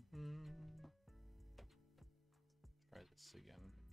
Mm-hmm. Try this again.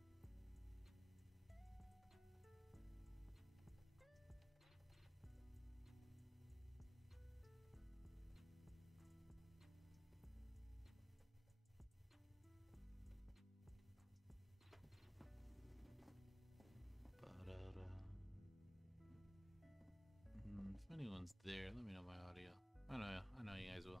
Anyone's there, let me know my audio. I know, I know you guys will.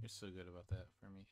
You're so good about that for me.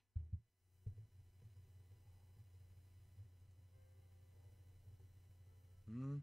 Hmm.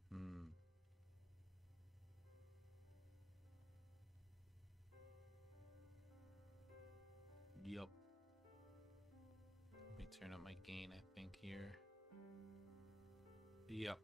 Yup. Let me turn up my gain, I think, here. Yep.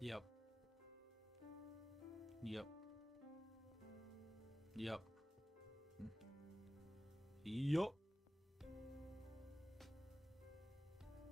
Yep. Yep. Yep. Hmm. Yup.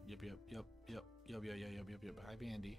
Yep, yep, yep, yep, yep, yep, yep, yep, yep, yep. Hi, Bandy.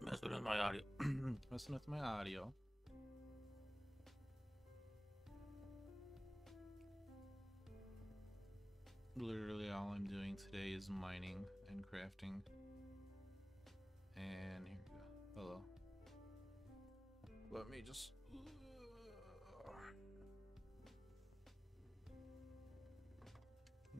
Messing with my audio. Messing with my audio. Literally all I'm doing today is mining and crafting. And here we go. Hello. Let me just.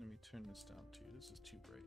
Let me turn this down too. This is too bright.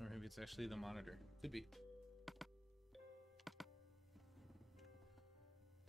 Or maybe it's actually the monitor. Could be.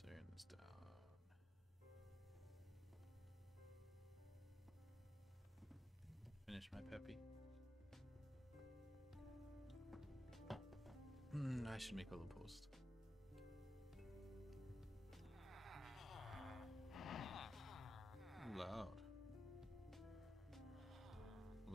Turn this down. Finish my peppy. Hmm, I should make a little post. Loud.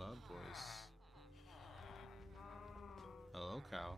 Loud boys. Hello, cow.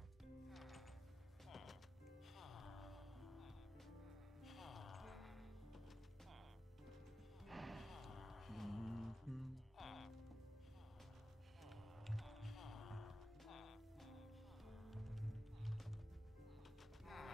Mhm.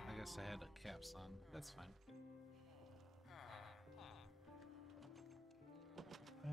I guess I had a caps on. That's fine.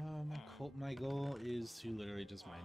Um, my goal- my goal is to literally just mine.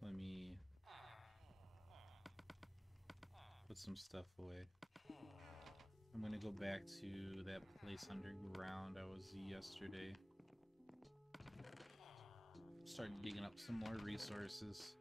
Let me put some stuff away. I'm gonna go back to that place underground I was yesterday. Start digging up some more resources.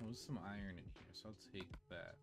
There's some iron in here, so I'll take that.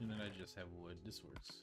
And then I just have wood. This works.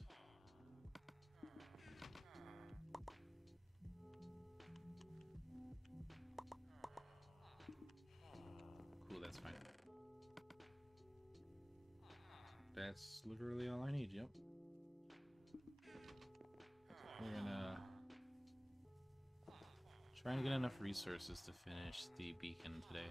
Trying to get enough resources to finish the beacon today.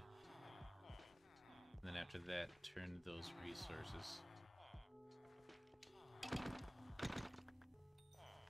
And then after that, turn those resources.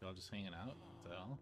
Y'all just hanging out? What the hell?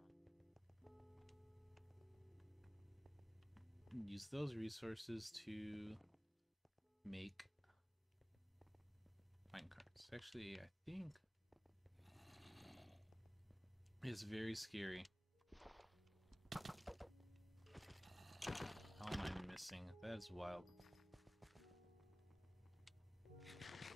Use those resources to make minecarts. Actually, I think it's very scary. Missing? That is wild.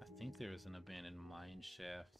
I think there was an abandoned mine shaft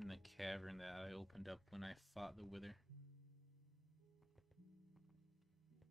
in the cavern that I opened up when I fought the Wither.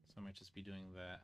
So I might just be doing that.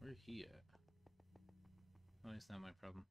Where he at? Oh, it's not my problem.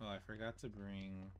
Well, I forgot to bring...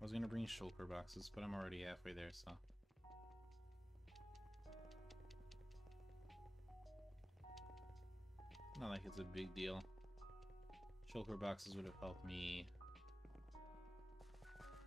I was gonna bring shulker boxes, but I'm already halfway there, so... Not like it's a big deal. Shulker boxes would have helped me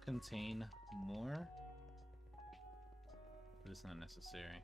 contain more, but it's not necessary.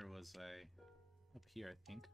Where was I? Up here, I think.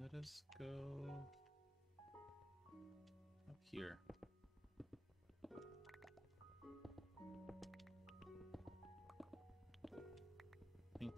Let us go up here.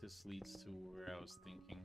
This leads to where I was thinking.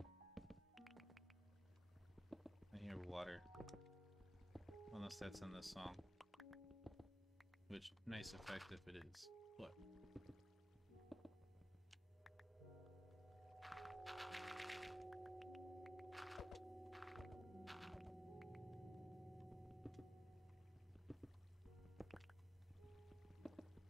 I hear water. Unless that's in the song. Which, nice effect if it is. What?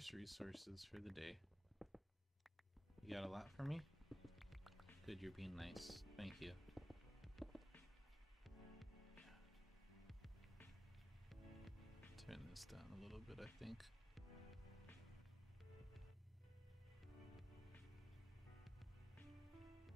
First resources for the day. You got a lot for me? Good, you're being nice. Thank you. Turn this down a little bit, I think.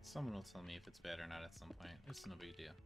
Someone will tell me if it's bad or not at some point. It's no big deal.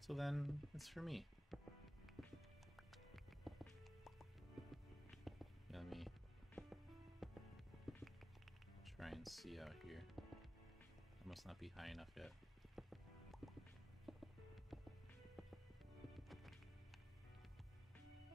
So then, it's for me. Must not be high enough yet.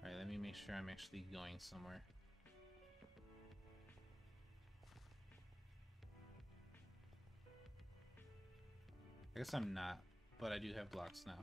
Alright, let me make sure I'm actually going somewhere. I guess I'm not, but I do have blocks now.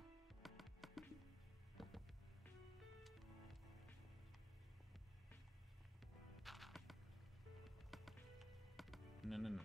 No, no, no.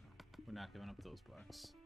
We're not giving up those blocks.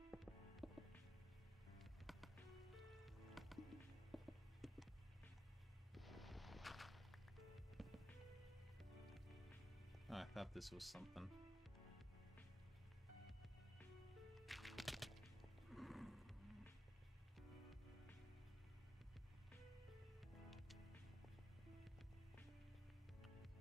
This was something.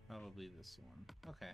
Probably this one. Okay.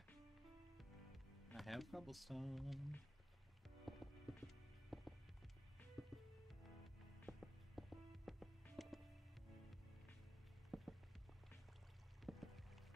I have cobblestone.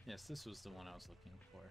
Yes, this was the one I was looking for.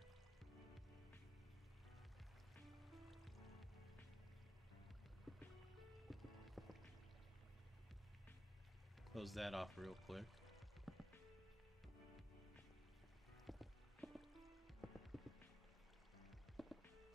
Close that off real quick.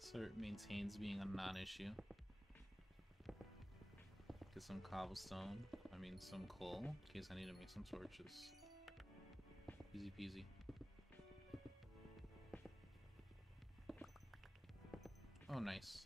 So it maintains being a non-issue. Get some cobblestone. I mean, some coal, in case I need to make some torches. Easy peasy. Oh, nice.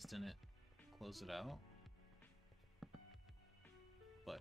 Just didn't close it out. But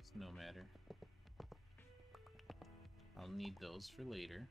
it's no matter. I'll need those for later.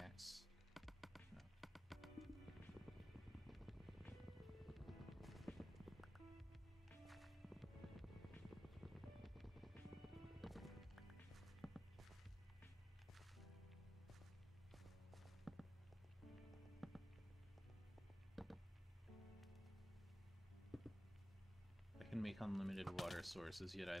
Sources, yet I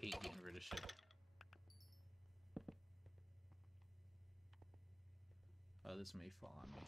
hate getting rid of shit. Oh, this may fall on me.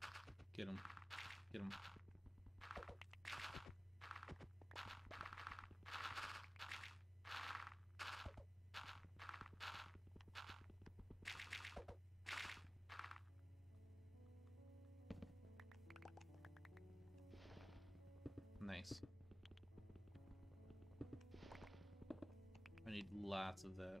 Lots of that.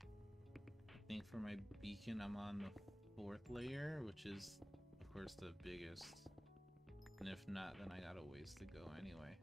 I think for my beacon, I'm on the fourth layer, which is, of course, the biggest. And if not, then I got a ways to go anyway.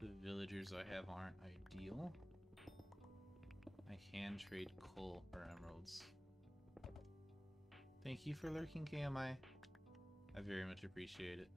The villagers I have aren't ideal. I can trade coal for emeralds. Thank you for lurking, KMI. I very much appreciate it.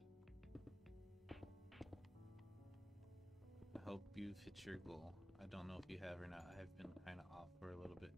Hope you've hit your goal. I don't know if you have or not. I have been kind of off for a little bit.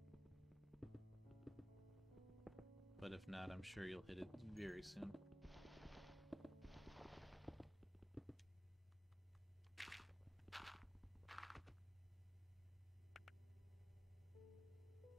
But if not, I'm sure you'll hit it very soon.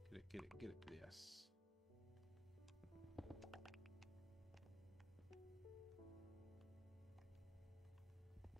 Get it, get it, get it, yes.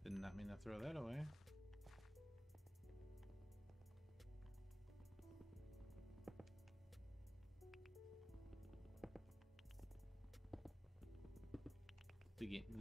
Did not mean to throw that away.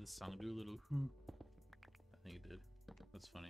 The song do a little whoo? I think it did. That's funny.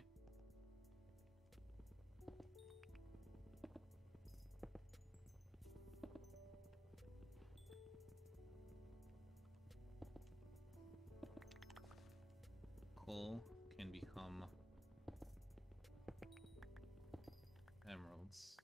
Coal can become emeralds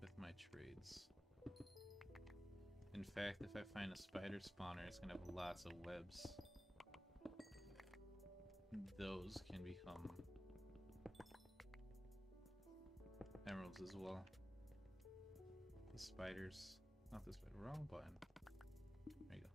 with my trades. In fact, if I find a spider spawner, it's gonna have lots of webs. Those can become emeralds as well. The spiders, not the spider, wrong button. There you go.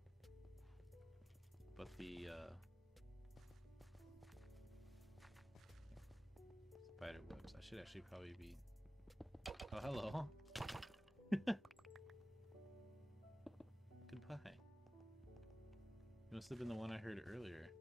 But the uh, spider webs, I should actually probably be. Oh, hello. Goodbye. You must have been the one I heard earlier.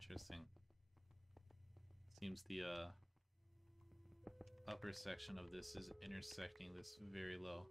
Interesting. Seems the uh, upper section of this is intersecting this very low.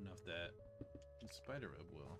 Enough that the spider web will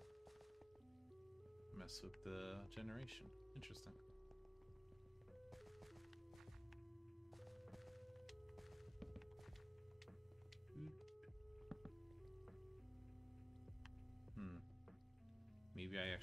mess with the generation. Interesting.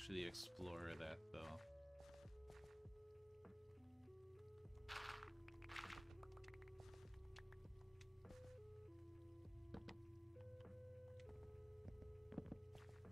Actually explore that though.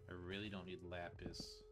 I really don't need lapis.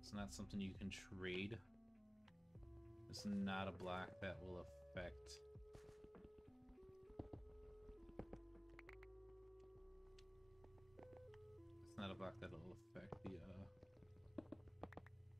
It's not something you can trade. It's not a block that will affect Block that'll affect the uh,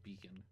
beacon.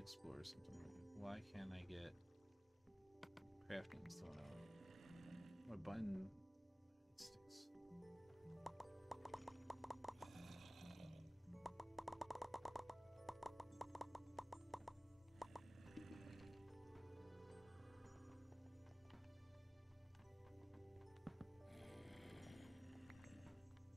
Explore something. Why can't I get crafting thrown out? My button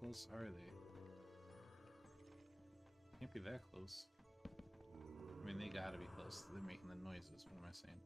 close are they? Can't be that close. I mean, they gotta be close. They're making the noises. What am I saying?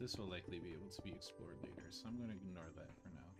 This will likely be able to be explored later, so I'm to ignore that for now.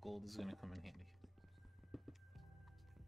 Gold is going to come in handy.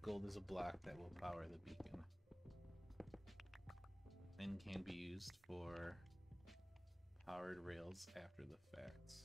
Gold is a block that will power the beacon. And can be used for powered rails after the facts.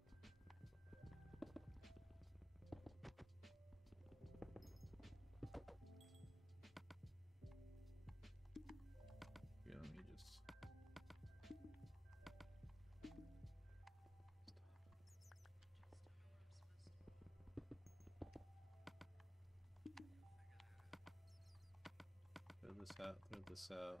This out.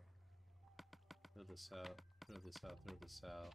Throw this out, throw this out, throw this out.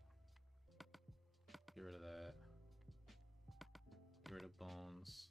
Get rid of that. Get rid of bones.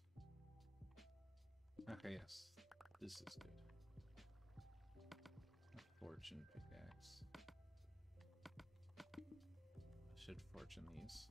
Okay, yes. This is good. Fortune pickaxe. I should fortune these.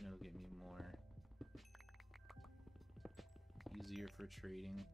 It'll get me more easier for trading.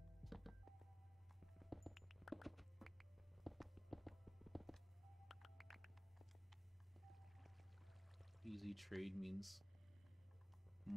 Easy trade means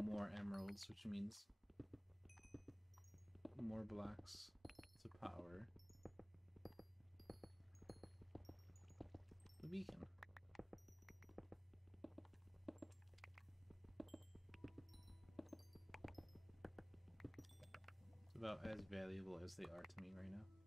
more emeralds, which means more blocks to power the beacon. It's about as valuable as they are to me right now.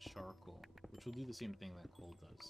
Charcoal, which will do the same thing that coal does.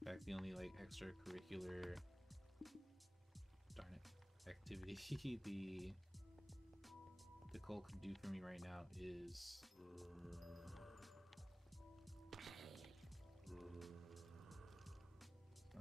In fact, the only like extracurricular darn it activity the the coal could do for me right now is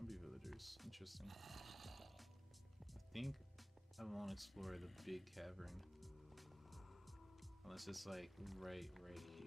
zombie villagers. Interesting. I think I won't explore the big cavern. Unless it's like right, right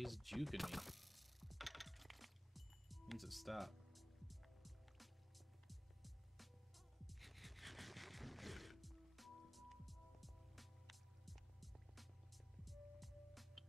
he's juking me. He needs to stop.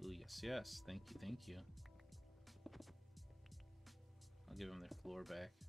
Ooh, yes, yes. Thank you, thank you. I'll give him their floor back.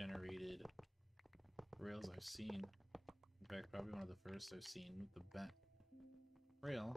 Generated rails I've seen. In fact, probably one of the first I've seen with the bent rail,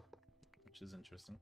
which is interesting.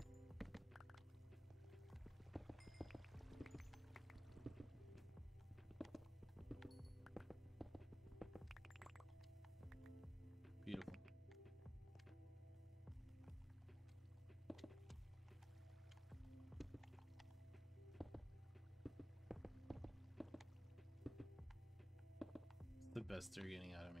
The best they're getting out of me.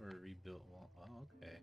Or a rebuilt wall. Oh, okay.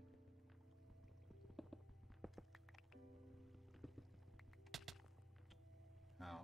How?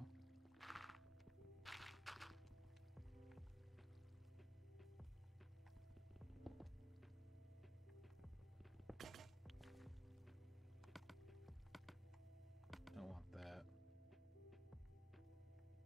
Don't want that.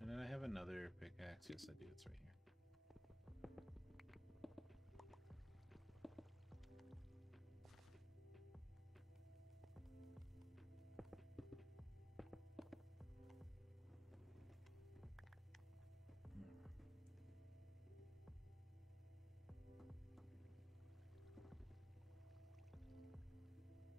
Didn't I have another? Yes, I do. It's right here.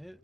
Hit?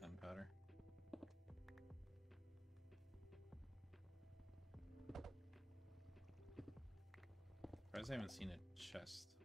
Gunpowder. I haven't seen a chest.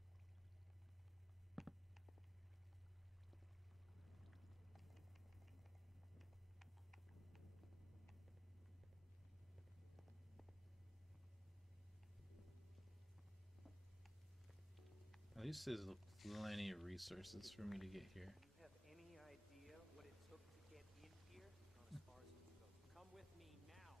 There's plenty of resources for me to get here. You have any idea what it took to get in here? Not as far as it go. Come with me now.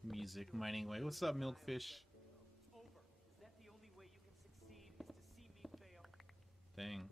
Music mining way. What's up, Milkfish? Over. Is that the only way you can succeed? Is to see me fail? Dang.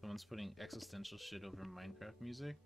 Someone's putting existential shit over Minecraft music.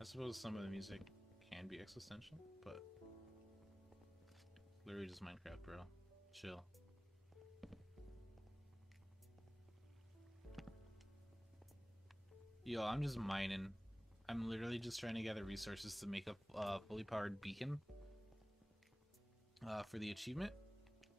I suppose some of the music can be existential, but literally just Minecraft, bro. Chill. Yo, I'm just mining. I'm literally just trying to gather resources to make a uh, fully powered beacon uh, for the achievement,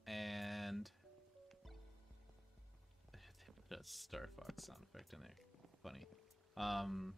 and they put a Star Fox sound effect in there. Funny. Um,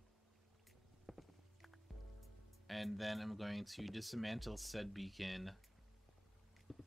and then I'm going to dismantle said beacon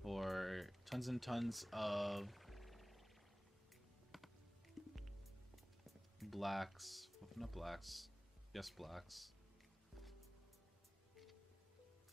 for tons and tons of blacks, not blacks, just blacks.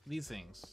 These things.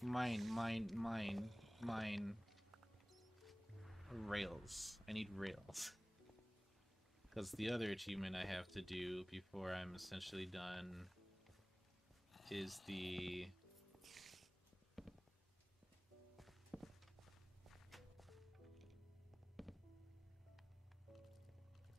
Mine, mine, mine, mine. Rails. I need rails. Because the other achievement I have to do before I'm essentially done is the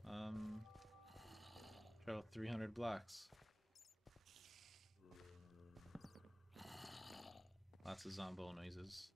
um travel 300 blocks. Lots of zombo noises.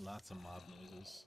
Lots of mob noises.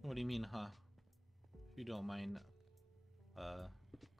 What do you mean, huh? If you don't mind uh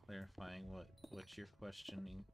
clarifying what what you're questioning,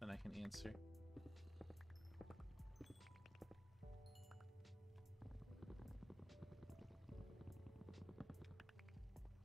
then I can answer.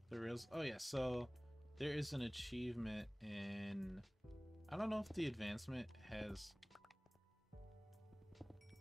The rails. Oh yeah, so there is an achievement in. I don't know if the advancement has.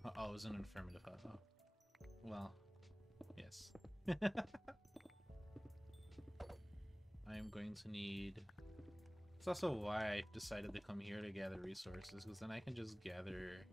Oh, oh it was an affirmative. Oh, well, yes. I am going to need... It's also why I decided to come here to gather resources, because then I can just gather...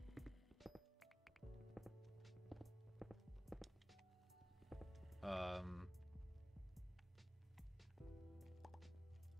Um...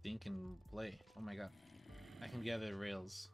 Think and play. Oh my god. I can gather rails,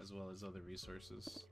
as well as other resources.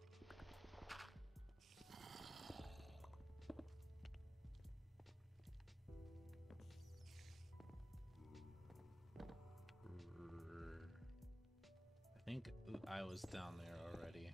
Down there already.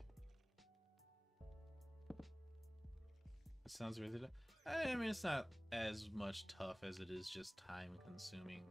It sounds really. I mean, it's not as much tough as it is just time consuming.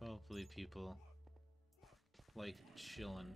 Hopefully, people like chilling.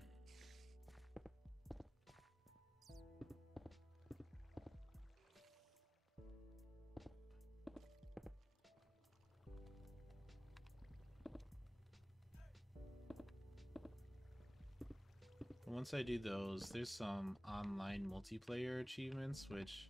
Once I do those, there's some online multiplayer achievements, which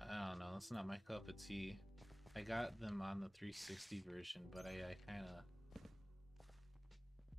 I don't know, that's not my cup of tea. I got them on the 360 version, but I, I kind of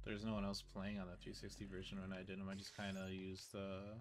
there's no one else playing on the 360 version when I did them. I just kind of used uh,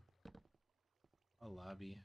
a lobby,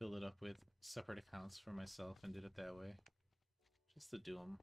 filled it up with separate accounts for myself, and did it that way, just to do them.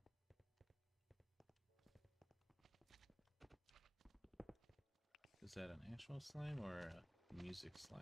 Is that an actual slime or a music slime?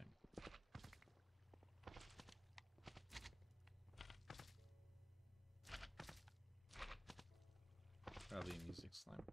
Probably a music slime.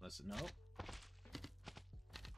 Unless, no.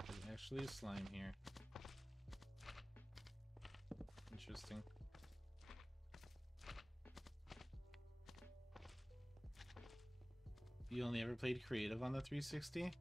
There's actually a slime here. Interesting. You only ever played creative on the 360?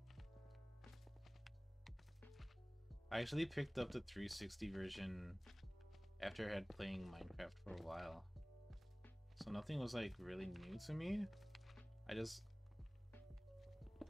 I actually picked up the 360 version after I had playing Minecraft for a while. So nothing was like really new to me. I just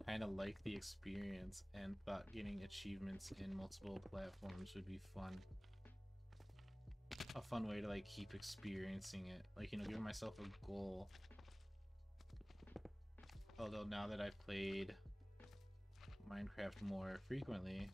kind of liked the experience and thought getting achievements in multiple platforms would be fun. A fun way to like keep experiencing it. Like, you know, giving myself a goal. Although now that I've played Minecraft more frequently,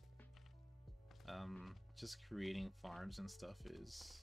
um, just creating farms and stuff is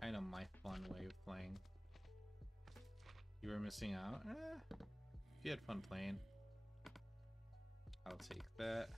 kind of my fun way of playing. You were missing out? Eh, if you had fun playing, I'll take that.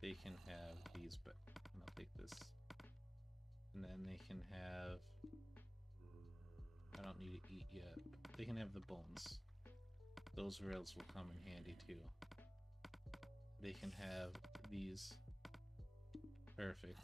They can have these, but I'll take this. And then they can have... I don't need to eat yet. They can have the bones those rails will come in handy too. They can have these. Perfect.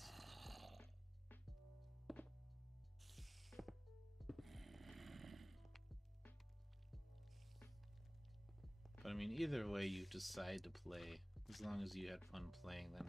But I mean, either way you decide to play, as long as you had fun playing, then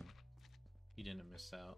you didn't miss out.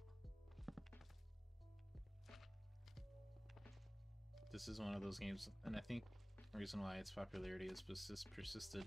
This is one of those games, and I think reason why its popularity has persist persisted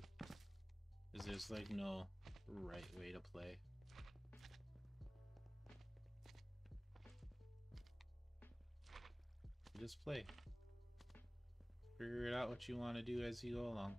is there's like no right way to play. Just play. Figure it out what you want to do as you go along.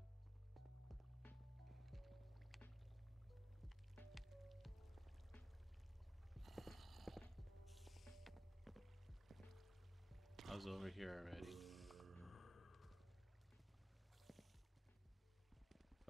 I was over here already.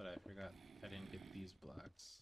But I forgot I didn't get these blocks.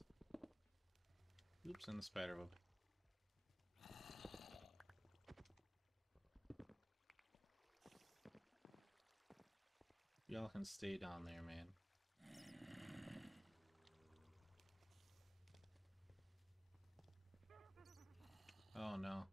Oops, and the spider web. Y'all can stay down there, man. Oh no.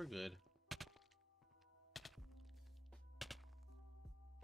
We're good.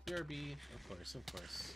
BRB, of course, of course.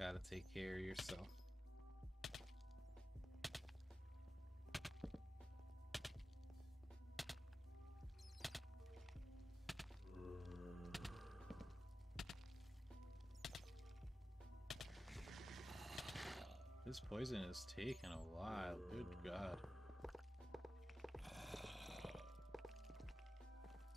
Gotta take care of yourself. Poison is taking a while. Good God.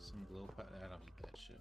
Some glow pot. I don't need that shit.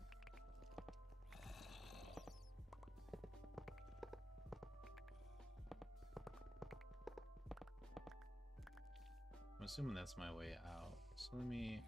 I'm assuming that's my way out. So let me.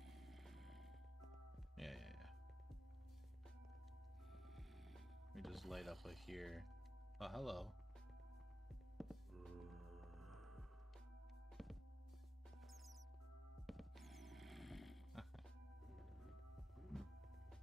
Yeah, yeah, yeah. Let me just light up like here. Oh, hello.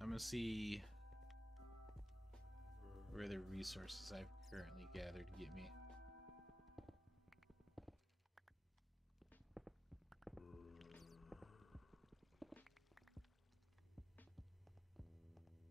I'm gonna see where the resources I've currently gathered get me.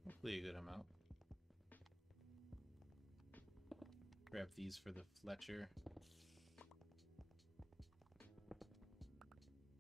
Hopefully a good amount. Grab these for the Fletcher.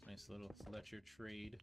Nice little Fletcher trade.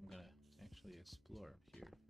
I'm gonna actually explore up here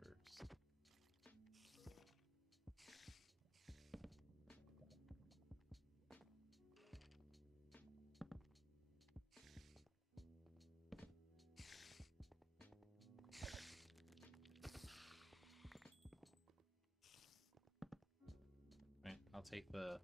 the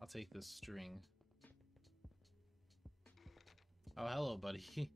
I'll take this string. Oh, hello, buddy.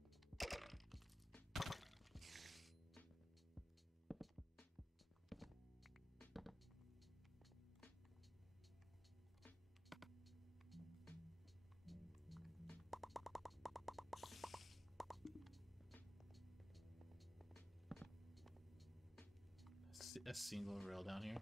a single rail down here.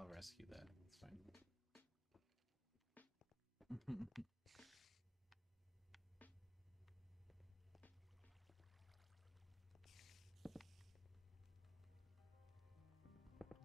I'll, rescue that. It's fine.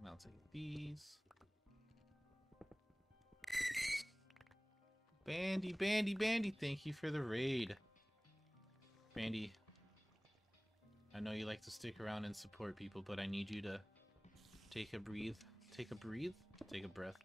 I'll take these. Bandy, Bandy, Bandy, thank you for the raid. Bandy, I know you like to stick around and support people, but I need you to take a breathe, take a breathe, take a breath,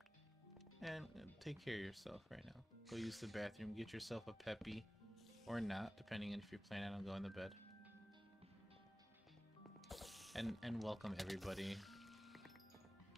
and take care of yourself right now. Go use the bathroom, get yourself a peppy, or not, depending on if you're planning on going to bed. And and welcome everybody.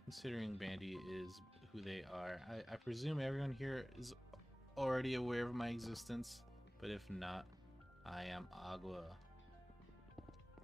Considering Bandy is who they are, I, I presume everyone here is already aware of my existence, but if not, I am Agua.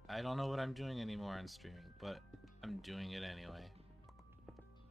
I don't know what I'm doing anymore on streaming, but I'm doing it anyway.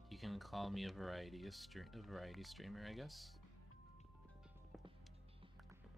You can call me a variety a, stre- a variety streamer, I guess.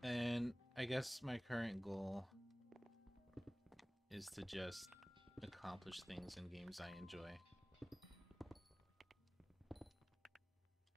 And I guess my current goal is to just accomplish things in games I enjoy.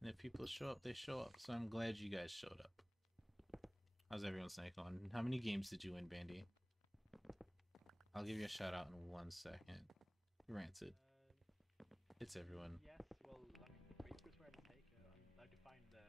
And if people show up, they show up. So I'm glad you guys showed up. How's everyone's night going? How many games did you win, Bandy? I'll give you a shout out in one second. Granted. It's everyone. Yes, well, I mean, papers were a mistake. Uh, I'm glad to find the.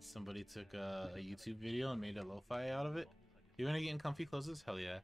Somebody took a, a YouTube video and made a lo-fi out of it. You wanna get in comfy clothes? Hell yeah.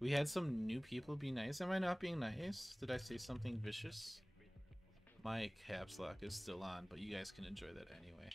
We had some new people be nice. Am I not being nice? Did I say something vicious? My caps lock is still on, but you guys can enjoy that anyway.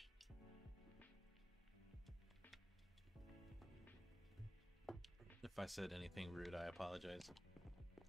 If I said anything rude, I apologize.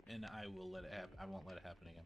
And I will let it happen. I won't let it happen again.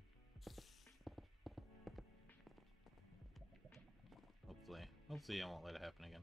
Hopefully. I won't let it happen again.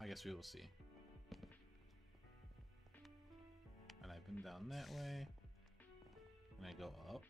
I guess we will see. And I've been down that way. And I go up.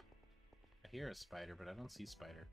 I hear a spider, but I don't see spider.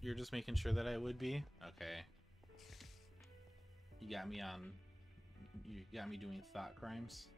You're just making sure that I would be? Okay. You got me on... You got me doing thought crimes?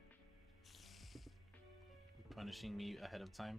Punishing me ahead of time?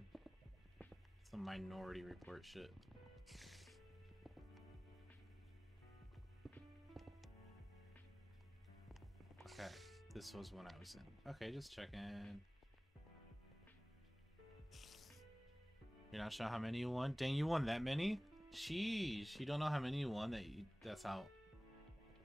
Some minority report shit. Okay, this was when I was in. Okay, just checking. You're not sure how many you won? Dang, you won that many? Sheesh, you don't know how many you won. That you, that's how.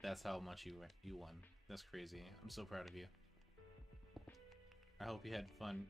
That's how much you you won. That's crazy. I'm so proud of you. I hope you had fun.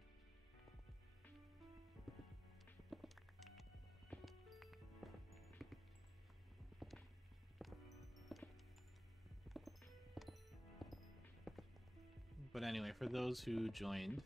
But anyway, for those who joined,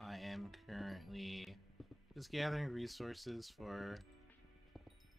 I am currently just gathering resources for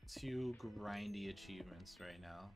two grindy achievements right now.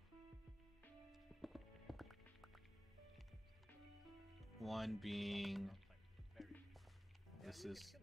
It's, being... This is...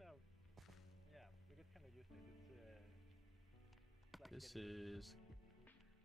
this is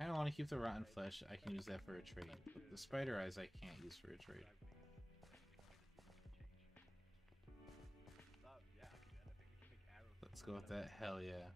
I don't want to keep the rotten flesh. I can use that for a trade. But the spider eyes I can't use for a trade. Let's go with that. Hell yeah.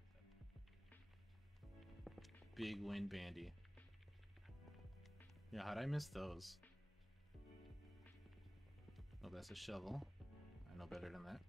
Big win bandy. Yeah, how'd I miss those? Oh, that's a shovel. I know better than that.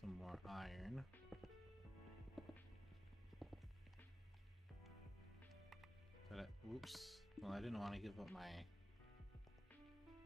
Some more iron. I, uh, oops. Well, I didn't want to give up my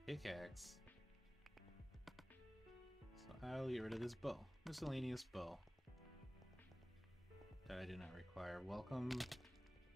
pickaxe. So I'll get rid of this bow. Miscellaneous bow. That I do not require. Welcome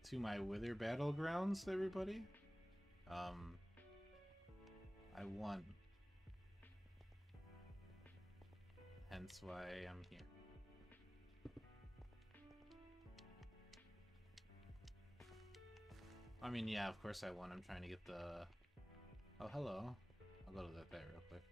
to my Wither Battlegrounds, everybody. Um, I won. Hence why I'm here. I mean, yeah, of course I won. I'm trying to get the... Oh, hello. I'll go to that, that real quick.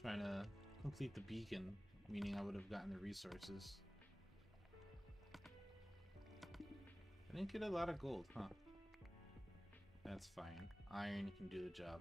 Trying to complete the beacon, meaning I would have gotten the resources. I didn't get a lot of gold, huh? That's fine. Iron can do the job.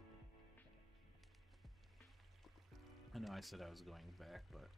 I know I said I was going back, but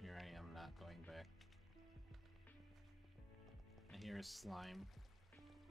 here I am not going back. I hear a slime.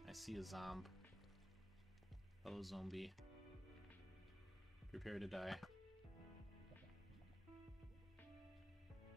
I see a zomb. Hello, zombie. Prepare to die.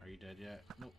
Are you dead yet? Nope.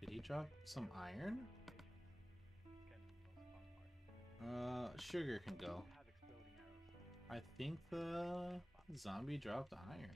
Did he drop some iron? Uh, sugar can go. I think the zombie dropped iron.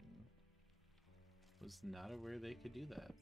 Was not aware they could do that.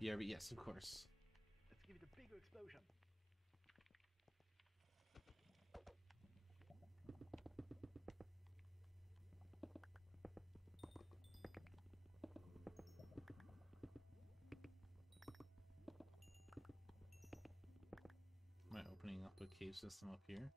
BRB, yes, of course. Let's give it a bigger explosion. opening up a cave system up here?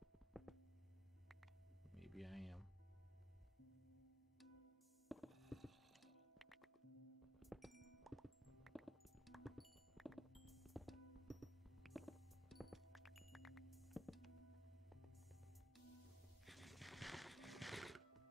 Maybe I am.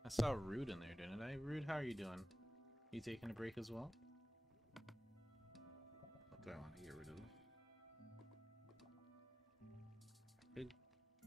I saw Rude in there, didn't I? Rude, how are you doing? You taking a break as well? Do I want to get rid of?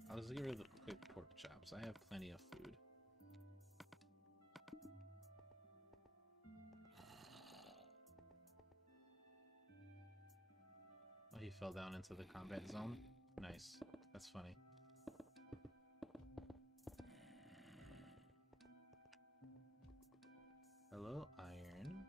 I'll just get rid of the quick pork chops. I have plenty of food. Oh, he fell down into the combat zone? Nice. That's funny. Hello, iron.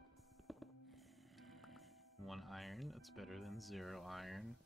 One iron, that's better than zero iron.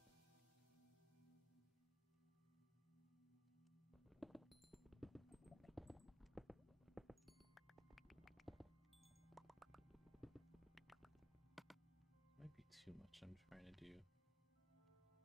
I'm trying to do.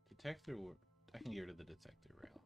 Detector I can get rid of the detector rail.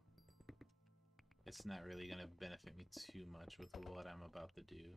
It's not really gonna benefit me too much with what I'm about to do.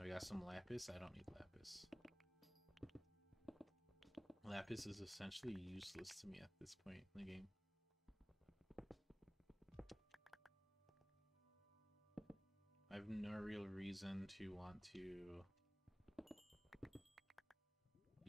I got some lapis. I don't need lapis. Lapis is essentially useless to me at this point in the game. I have no real reason to want to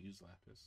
use lapis.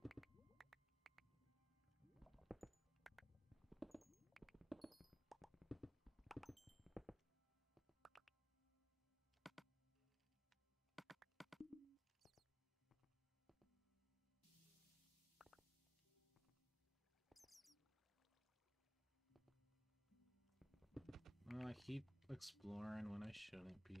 Well, I keep exploring when I shouldn't be.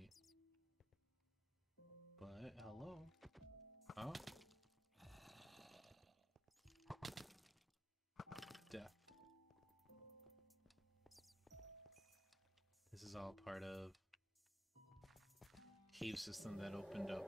Cave system that opened up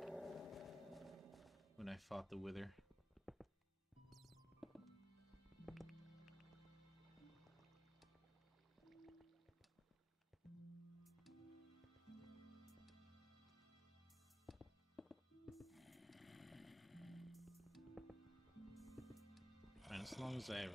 when I fought the Wither. And as long as I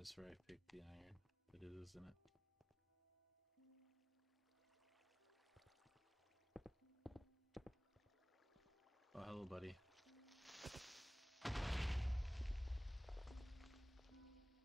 just where I picked the iron? It is, isn't it? Oh, hello, buddy.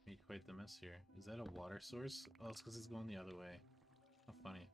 Made quite the mess here. Is that a water source? Oh, it's because it's going the other way. How funny.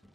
So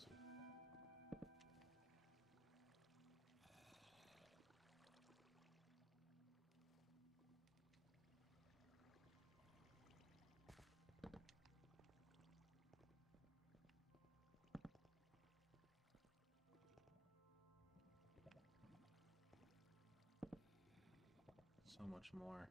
much more.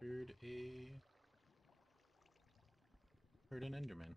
heard a heard an Enderman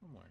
somewhere.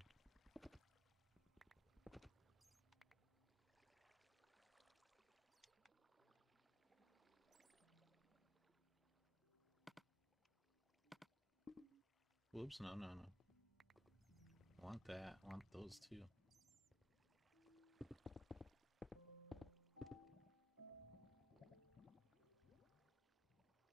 Whoops! No, no, no. I want that. I want those too.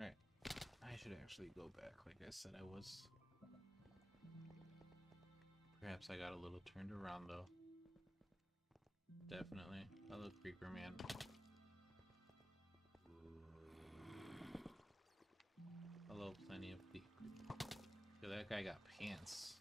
Alright. I should actually go back like I said I was. Perhaps I got a little turned around though. Definitely. Hello, Creeper Man. Hello, plenty of the. Yo, that guy got pants.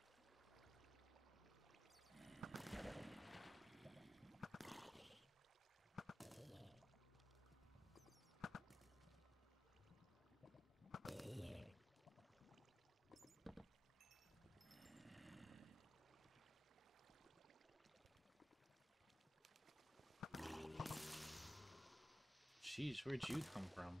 Jeez, where'd you come from?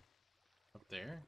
Up there?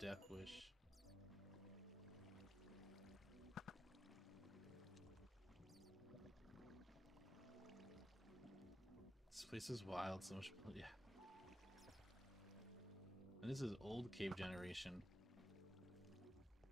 Death wish. This place is wild, so much yeah. And this is old cave generation.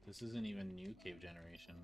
This isn't even new cave generation.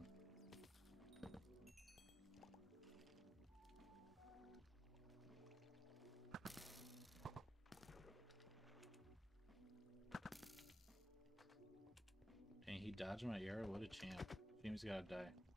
Dang, my arrow. What a champ. James gotta die.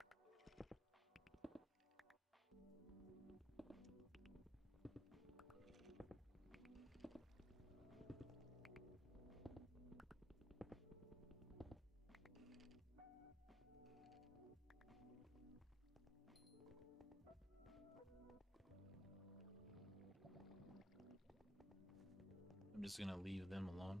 Just gonna leave them alone.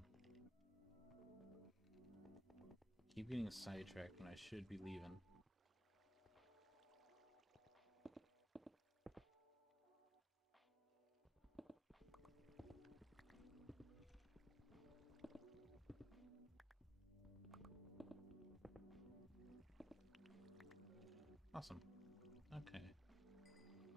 Keep getting sidetracked when I should be leaving.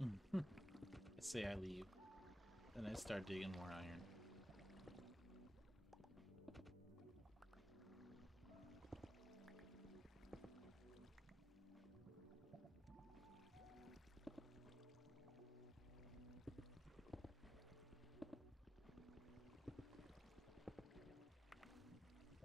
I hmm. say I leave. Then I start digging more iron.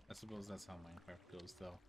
I suppose that's how Minecraft goes, though.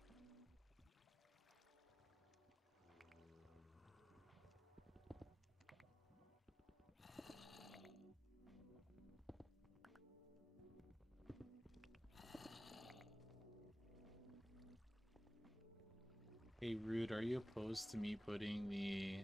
you opposed to me putting the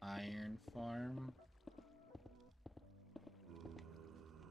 iron farm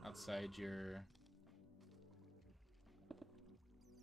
outside your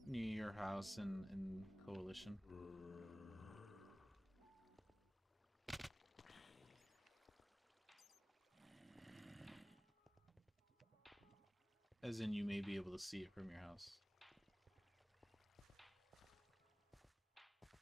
near your house in, in coalition? As in you may be able to see it from your house.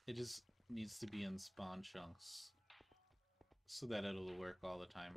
It just needs to be in spawn chunks so that it'll work all the time.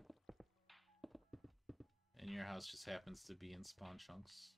And your house just happens to be in spawn chunks.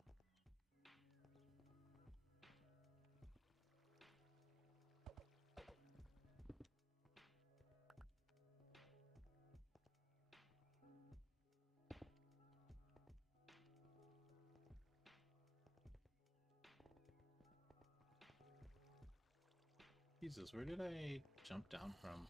Jesus, where did I jump down from?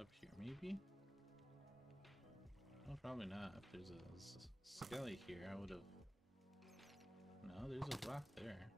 Up here, maybe? No, probably not. If there's a skelly here, I would have... No, there's a block there.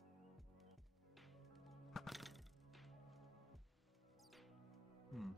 Hmm.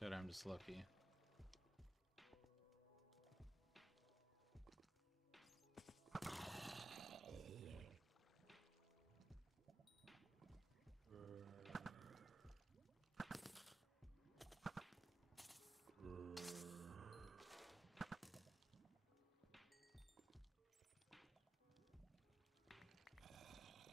That I'm just lucky.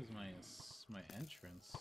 Is my my entrance?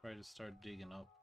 Try to start digging up.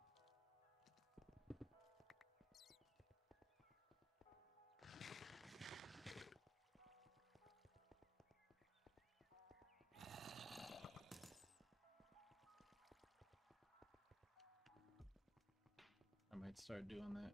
Start doing that.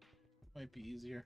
Might be easier.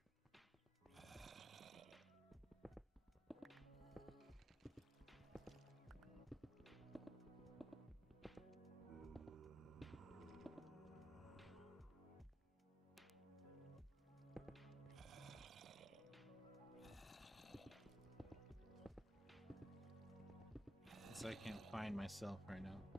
I can't find myself right now.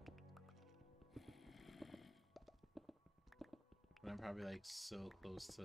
Probably like so close to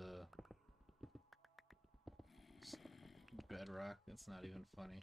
bedrock, it's not even funny.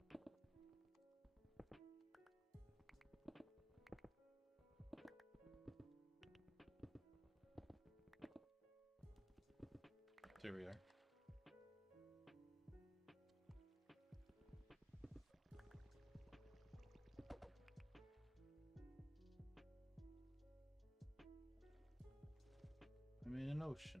Ocean.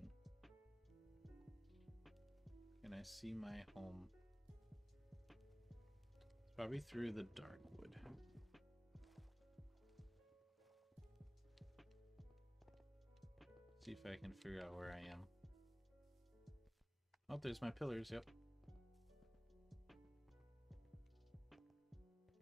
And I see my home. It's probably through the dark wood. See if I can figure out where I am. Oh, there's my pillars, yep.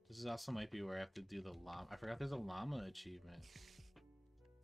This is also might be where I have to do the llama. I forgot there's a llama achievement.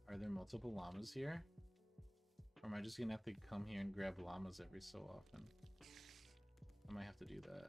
Are there multiple llamas here? Or am I just gonna have to come here and grab llamas every so often? I might have to do that.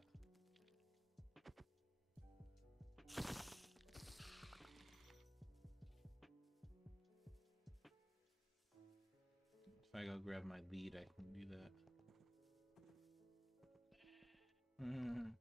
If I go grab my lead, I can do that. Mm.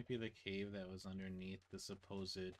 Might be the cave that was underneath the supposed.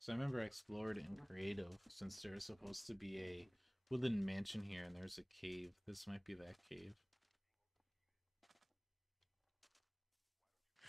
So I remember I explored in creative since there's supposed to be a woodland mansion here and there's a cave. This might be that cave.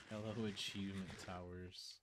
Hello, achievement towers.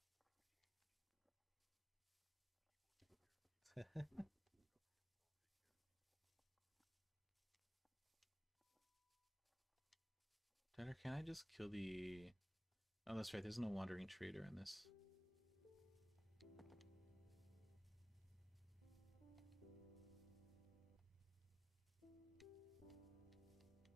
Tyler, can I just kill the... Oh, that's right, there's no wandering trader in this.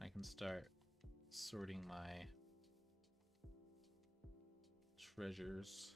I can start sorting my treasures.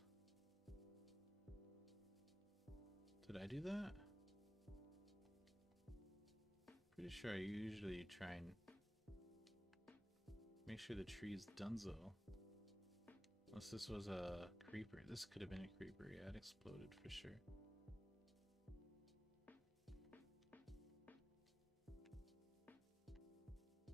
Did I do that? Pretty sure I usually try and make sure the tree's donezo. Unless this was a creeper. This could have been a creeper. Yeah, it exploded for sure.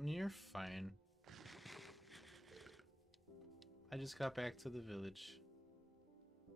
Mm, you're fine. I just got back to the village.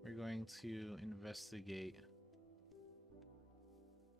We're going to investigate.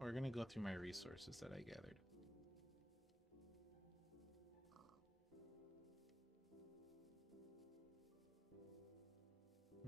We're to go through my resources that I gathered.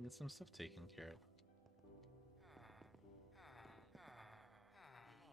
Get some stuff taken care of.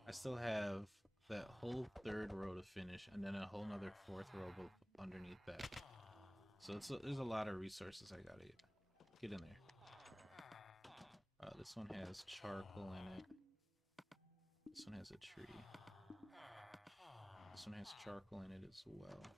I still have that whole third row to finish, and then a whole nother fourth row underneath that. So a, there's a lot of resources I gotta get, get in there. Uh, this one has charcoal in it. This one has a tree. This one has charcoal in it as well.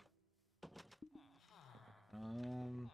Um,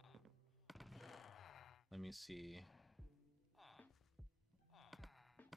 let me see.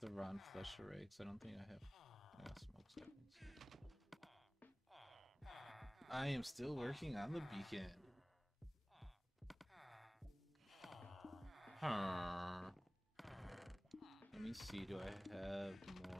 The flesh array, 'cause I don't think I have. I got smoke. I am still working on the beacon. Huh. Let me see, do I have more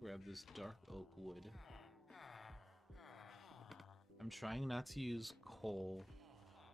grab this dark oak wood. I'm trying not to use coal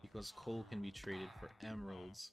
because coal can be traded for emeralds,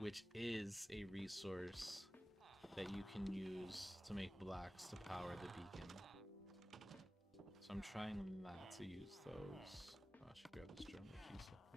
which is a resource that you can use to make blocks to power the beacon. So I'm trying not to use those. Oh, I should grab this drum with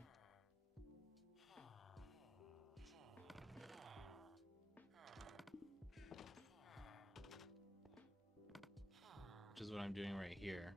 Which is what I'm doing right here.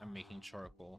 I'm making charcoal.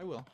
I will.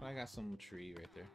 But I got some tree right there.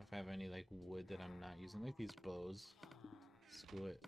If I have any like wood that I'm not using, like these bows, screw it.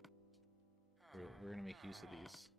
We're, we're gonna make use of these.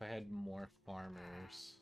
If I had more farmers,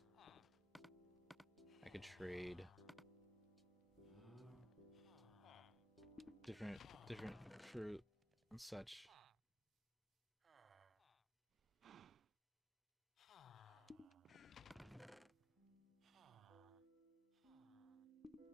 I could trade different different fruit and such.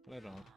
But I don't.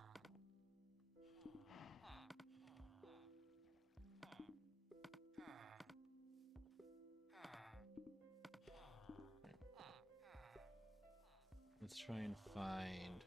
Try and find.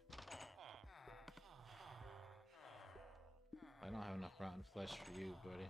I don't have enough rotten flesh for you, buddy.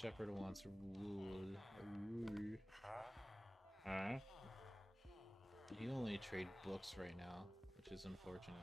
Shepherd wants wood. Wood. Huh? He only trade books right now, which is unfortunate.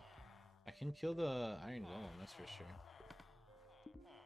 I can kill the iron golem, that's for sure.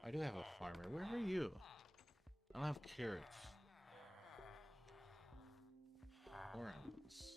I do have a farmer. Where are you? I don't have carrots. Orange.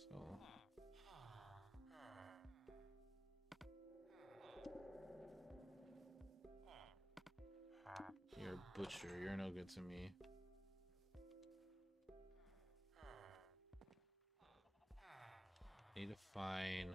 Butcher, you're no good to me. Need to find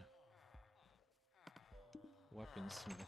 weaponsmith.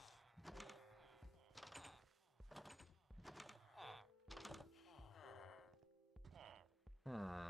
Hmm.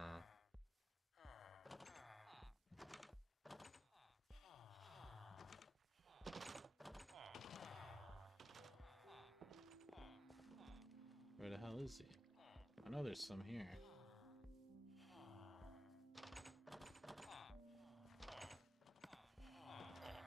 Know there's some here.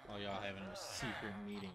Oh, y'all having a secret meeting.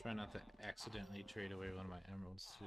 Try not to accidentally trade away one of my emeralds too.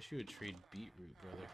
Wish you would trade beetroot, brother.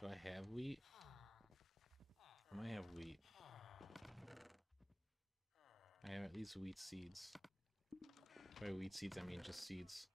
Do I have wheat? I might have wheat. I have at least wheat seeds. By wheat seeds, I mean just seeds.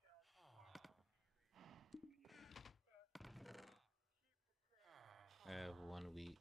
I have one wheat.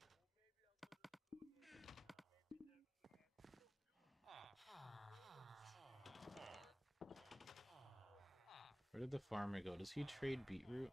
Where did the farmer go? Does he trade beetroot?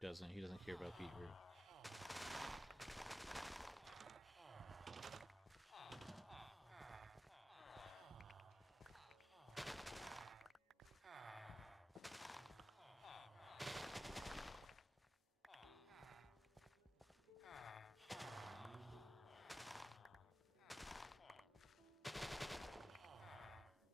He doesn't. He doesn't care about beetroot.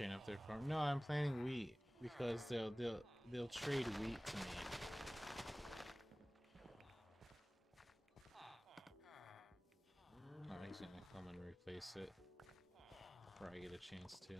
Tearing up their farm. No, I'm planting wheat because they'll they'll they'll trade wheat to me. Oh, he's gonna come and replace it before I get a chance to.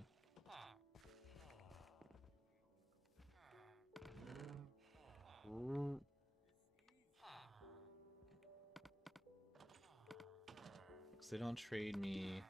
Cause they don't trade me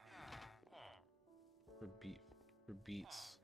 for beet beets.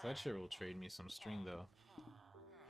Fletcher will trade me some string though.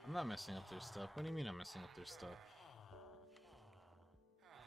I'm not messing up their stuff. What do you mean I'm messing up their stuff?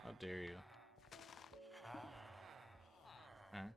How dare you? Huh?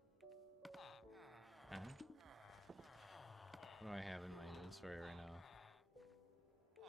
Huh? What do I have in my inventory right now?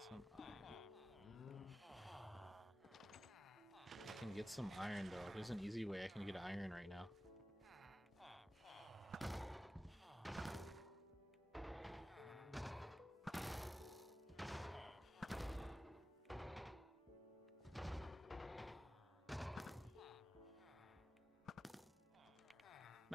Some iron. I can get some iron though. There's an easy way I can get iron right now.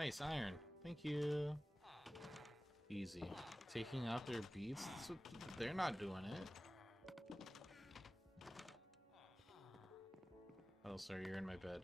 Nice iron. Thank you. Easy. Taking out their beets? They're not doing it. Oh, sorry, you're in my bed.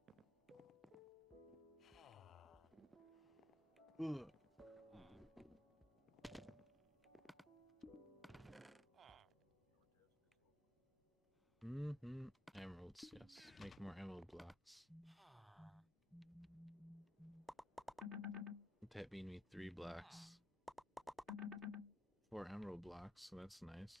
Blocks, so that's nice.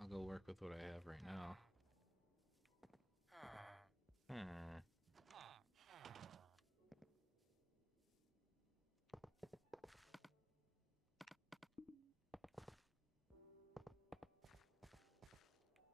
I'll go work with what I have right now. Hmm.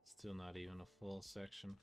Still not even a full section.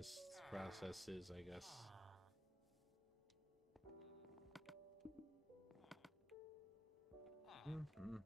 This process is, I guess. Mm-hmm.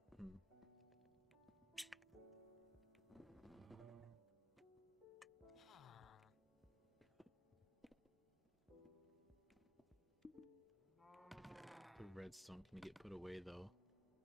The redstone can get put away though.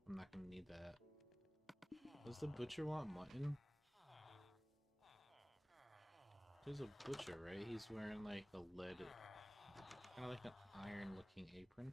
I'm not gonna need that. Does the butcher want mutton? There's a butcher, right? He's wearing like a lead, kind of like an iron looking apron.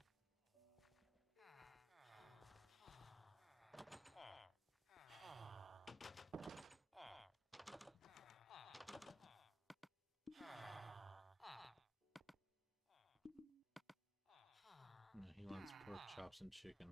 No, he wants pork chops and chicken.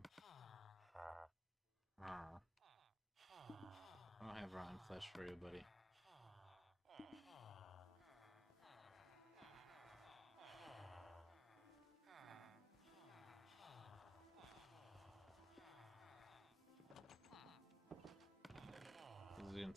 I don't have rotten flesh for you, buddy.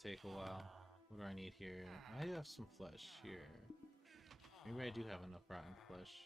Take a while. What do I need here? I have some flesh here. Maybe I do have enough rotten flesh.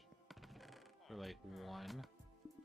For like one.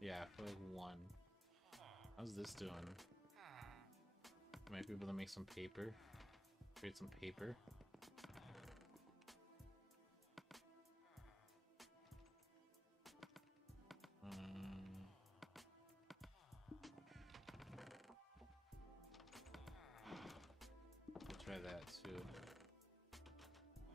Yeah, for like one. How's this doing? Might be able to make some paper. Create some paper.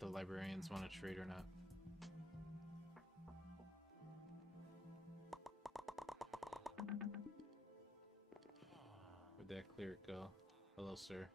The librarians want to trade or not. Where'd that cleric go? Hello, sir.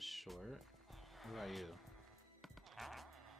Short. What about you?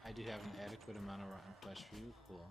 I do have an adequate amount of rotten flesh for you. Cool.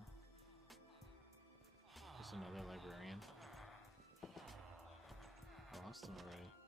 Just another librarian. I lost him already.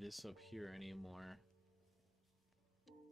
This up here anymore.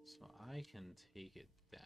So I can take it down.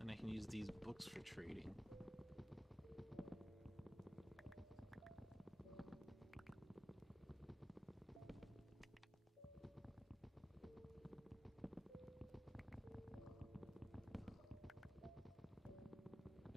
And I can use these books for trading.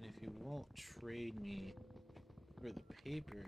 And if you won't trade me for the paper,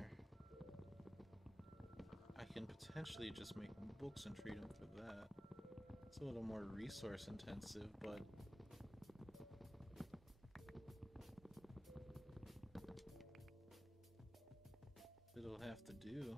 I can potentially just make books and trade them for that. It's a little more resource intensive, but it'll have to do.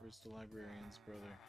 Where's the librarian's brother?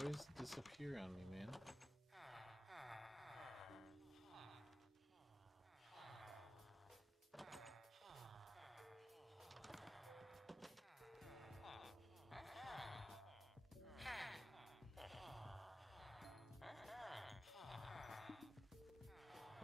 Just disappear on me, man?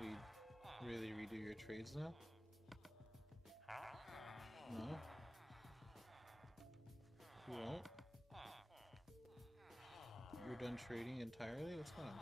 We really redo your trades now? Trading entirely? What's going on?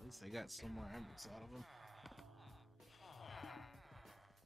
At least I got some more emeralds out of them.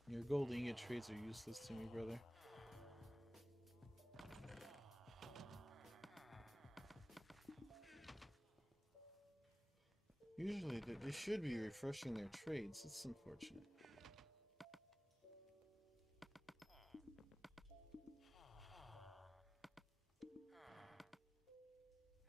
Your gold ingot trades are useless to me, brother. Usually they, they should be refreshing their trades. It's unfortunate.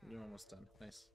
You're almost done. Nice.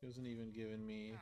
He wasn't even giving me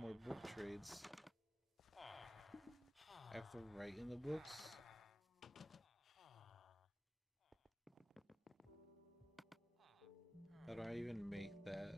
more book trades. I have to write in the books. How do I even make that?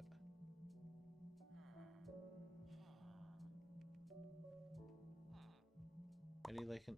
I need like an.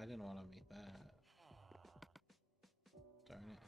I didn't want to make that. Darn it.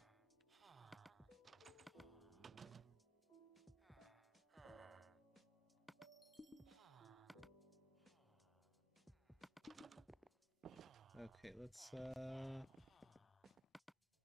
Okay, let's uh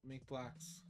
make blocks.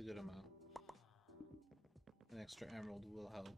A good amount. An extra emerald will help.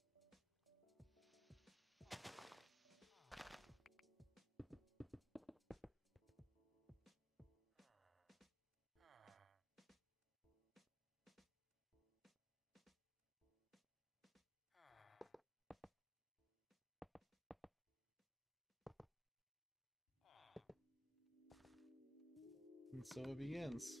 So it begins.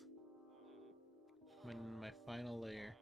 When my final layer.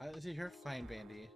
Uh, you're fine, Bandy.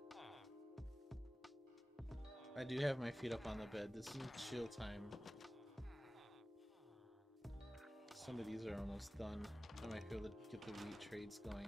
I do have my feet up on the bed. This is chill time. Some of these are almost done. I might be able to get the wheat trades going.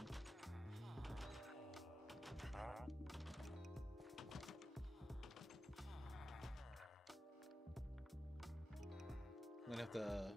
I'm gonna have to uh,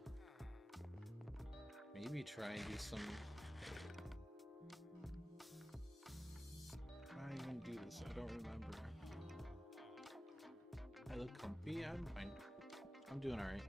maybe try and do some. I even do this? I don't remember. I look comfy. I'm fine. I'm doing all right.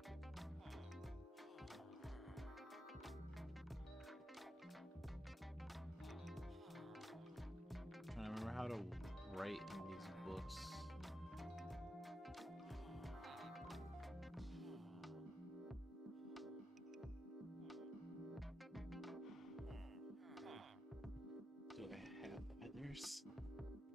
Write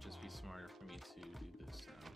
Just be smarter for me to do this now.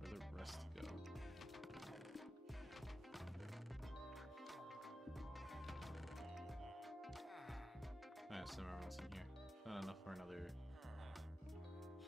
Where the rest go? I have some amounts in here. Not enough for another.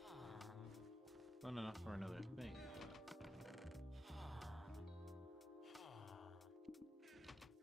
Oh, not enough for another thing.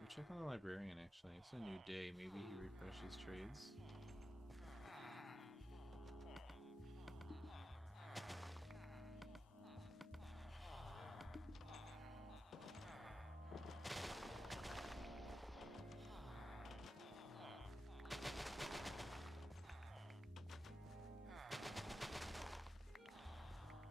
We check on the librarian actually. It's a new day. Maybe he refreshes trades.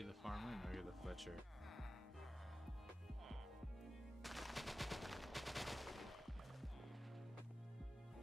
You the farmer? No, you're the Fletcher.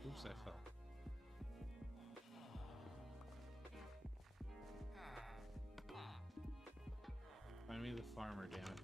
Oops, I fell. Find me the farmer, damn it.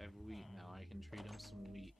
I have wheat now. I can trade him some wheat.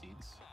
Miss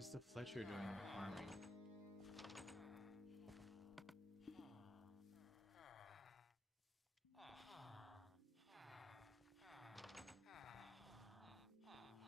is the Fletcher doing the farming?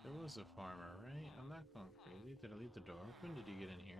There was a farmer, right? I'm not going crazy. Did I leave the door open? Did you get in here?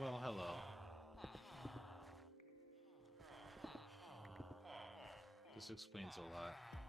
Well, hello. This explains a lot.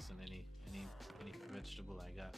Potatoes and any any any vegetable I got.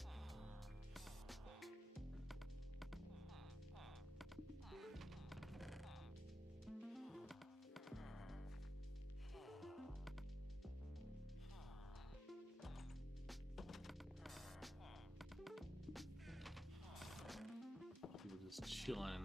People just chilling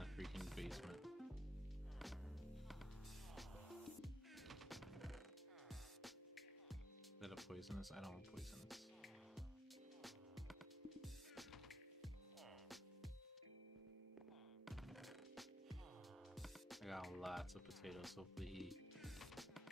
poisonous? I don't want poisonous. I got lots of potatoes. Hopefully he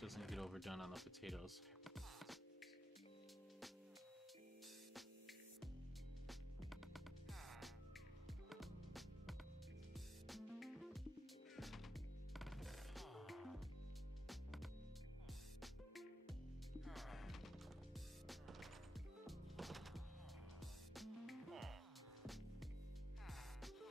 doesn't get overdone on the potatoes.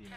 Handy now.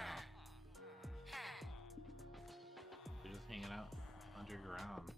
They're just hanging out underground.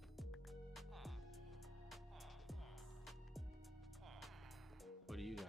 What do you got?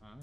Huh?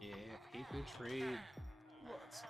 Yeah, paper trade. Let's go.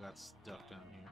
Got stuff down here.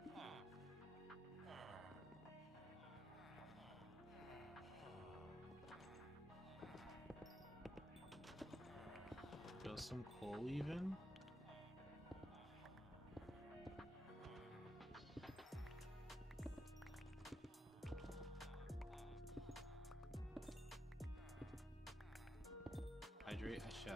Just some coal even?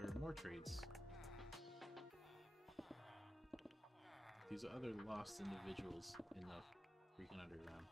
Handy for more trades. These other lost individuals in the freaking underground.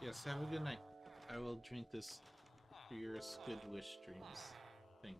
Yes, have a good night. I will drink this for your good wish dreams thing.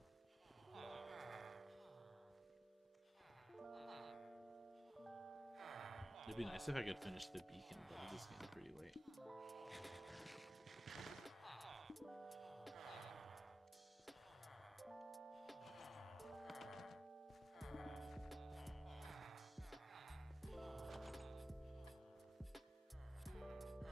It'd be nice if I could finish the beacon, but it is getting pretty late.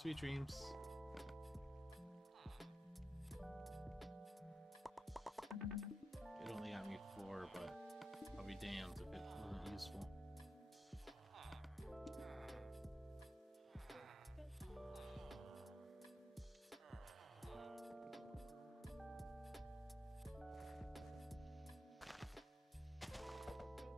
Sweet dreams.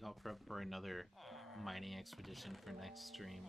Think I'll prep for another mining expedition for next stream.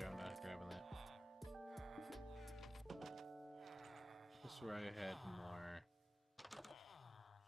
There, I'm not grabbing that. Just where I had more.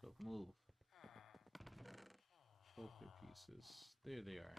So move. Poker pieces. There they are.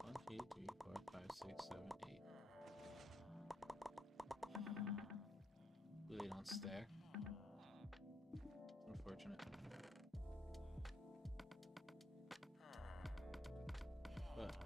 One, two, three, four, five, six, seven, eight. They don't stack.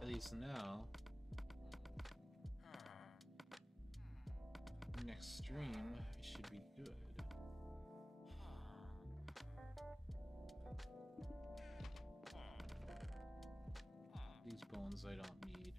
At least now, next stream should be good. These bones I don't need.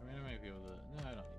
I mean, I might be able to. No, I don't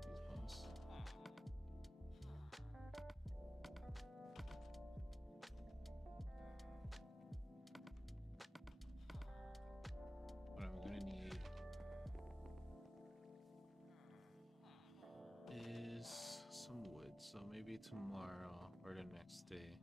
tomorrow or the next day.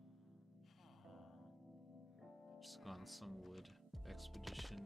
Just go on some wood expedition.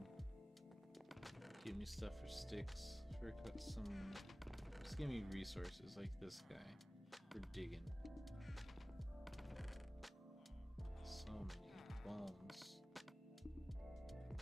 Give me stuff for sticks, for cut some. Just give me resources like this guy for digging. So many bones.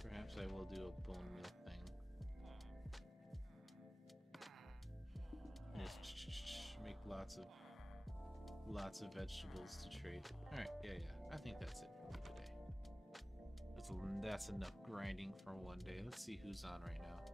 Perhaps I will do a bone meal thing. Just make lots of lots of vegetables to trade. Alright, yeah, yeah. I think that's it for today. That's, that's enough grinding for one day. Let's see who's on right now.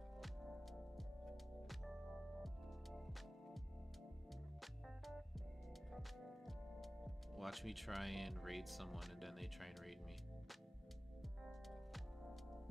Watch me try and raid someone and then they try and raid me.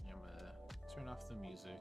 I'm gonna turn off the music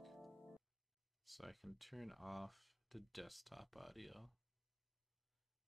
so I can turn off the desktop audio.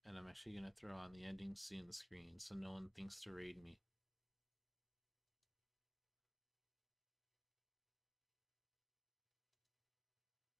And I'm actually gonna throw on the ending scene the screen so no one thinks to raid me.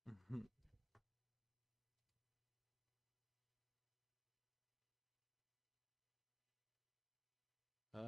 Mhm. Uh,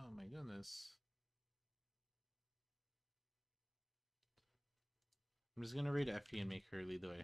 oh my goodness. I'm just gonna read Effie and make her lead the way.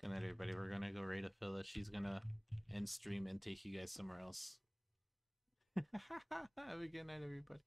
Good night, everybody. We're gonna go raid Phila. She's gonna end stream and take you guys somewhere else. Have a good night, everybody.